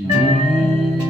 ีวิต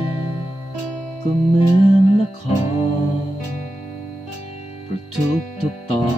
ก็เหมือนละครประทุกทุกตอ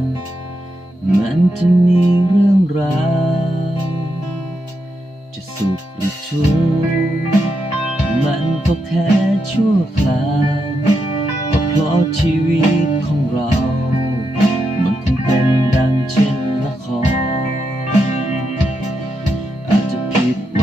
น มันจะมีเรื่องราว จะสุขหรือทุกข์มันก็แค่ชั่วคราวก็เพราะชีวิตของเรา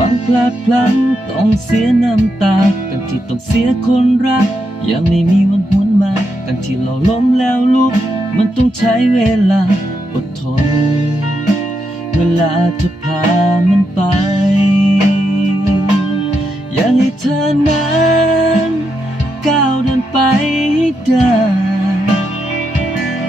ผิดหวังพลาดพลั้งต้องเสียน้ำตากันที่ต้องเสียคนรัก ยังไม่มีวันหวนมากันที่เราล้มแล้วลุก มันต้องใช้เวลาอดทน เวลาจะพามันไป อยากให้เธอนั้นก้าวเดินไปให้ได้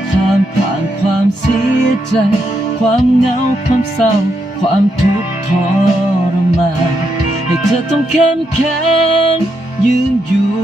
ข้ามผ่านความเสียใจ ความเหงาความเศร้า ความทุกข์ทรมานให้เธอต้องเข้มแข็งยืนอยู่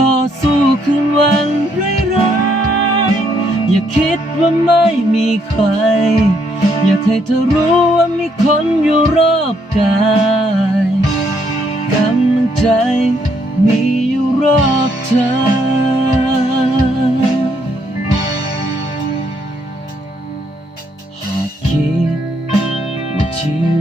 ต่อสู้คืนวันร้ายๆอย่าคิดว่าไม่มีใคร อยากให้เธอรู้ว่ามีคนอยู่รอบกายกำลังใจมี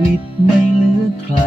วิตไม่เหลือใคร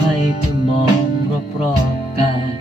ให้เธอมองรอบๆกาย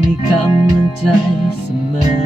มีกำลังใจเสมอ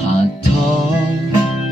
หากท้อ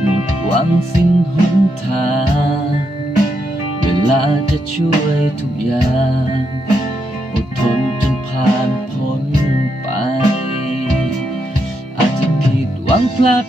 หมดหวังสิ้นหนทาง เวลาจะช่วยทุกอย่าง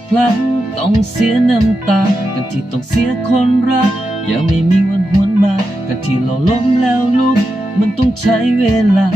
พลั้งต้องเสียน้ำตา กันที่ต้องเสียคนรักยังไม่มีวันหวนมา กันที่เราล้มแล้วลุก มันต้องใช้เวลา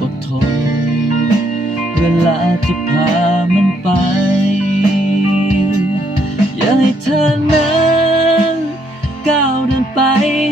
อดทน เวลาจะพามันไป อย่าให้เธอนั้นก้าวเดินไป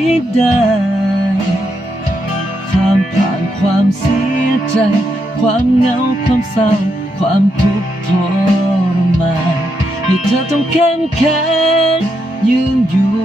ให้ได้ข้ามผ่านความเสียใจ ความเหงาความเศร้า ความทุกข์ทรมาน ให้เธอต้องเข้มแข็งยืนอยู่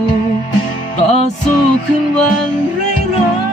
ต่อสู้คืนวันร้า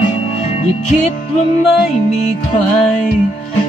ยๆอย่าคิดว่าไม่มีใคร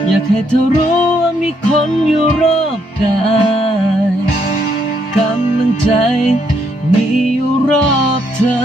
อยากให้เธอรู้ว่ามีคนอยู่รอบกายกำลังใจมีอยู่รอบเธอ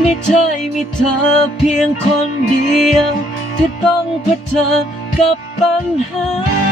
ไม่ใช่มีเธอเพียงคนเดียวที่ต้องเผชิญกับปัญหา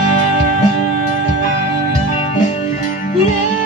Yeah,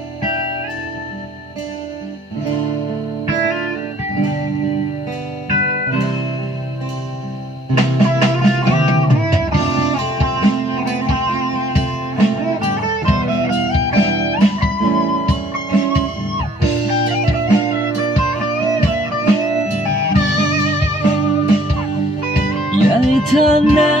อยากให้เธอนั้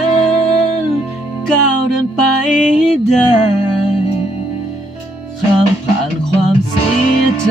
นก้าวเดินไปให้ได้ข้ามผ่านความเสียใจ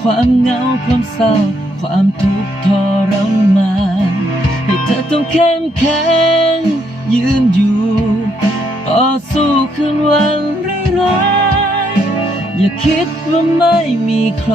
ความเหงาความเศร้า ความทุกข์ทรมานให้เธอต้องเข้มแข็งยืนอยู่ต่อสู้คืนวันร้ายอย่าคิดว่าไม่มีใคร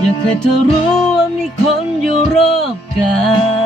อยากให้เธอรู้ว่ามีคนอยู่รอบกาย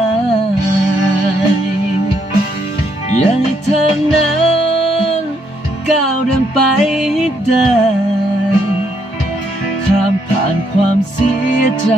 ความเสียใจ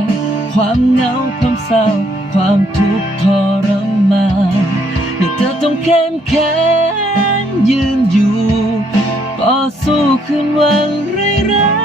ความเหงาความเศร้า ความทุกข์ทรมานให้เธอต้องเข้มแข็งยืนอยู่ต่อสู้คืนวันร้า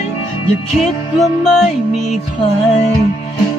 ยๆอย่าคิดว่าไม่มีใคร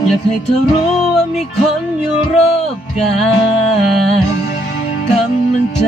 อยากให้เธอรู้ว่ามีคนอยู่รอบกายกำลังใจ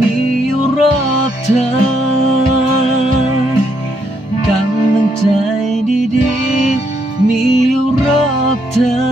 มีอยู่รอบเธอ ดีๆ มีอยู่รอบเธอ